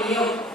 acolheu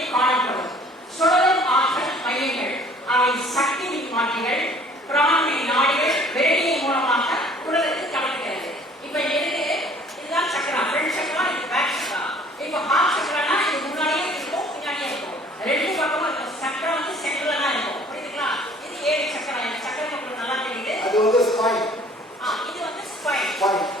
40.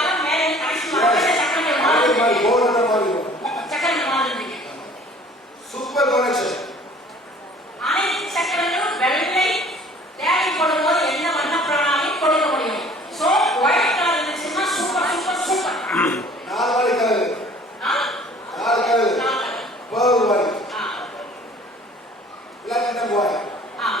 black and white. Ah.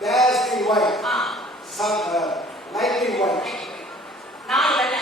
Dash in white. Ah. Sun, uh, lightning white. நான் என்ன?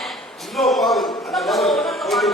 No problem. அந்த மாதிரி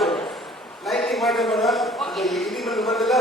lightning white என்ன? அந்த இனிமல் வருதுல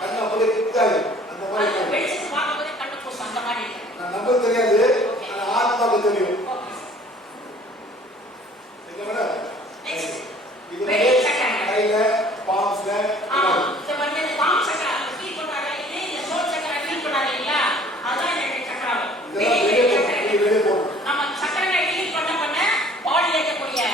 கண்ண அப்படியே குத்தாது. அந்த மாதிரி வெளிச்சம் பார்க்கும்போது கண்ணு கூசும் அந்த மாதிரி.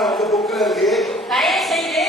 வந்து புக்ல இருக்கு. தயவு செய்து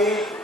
하나님이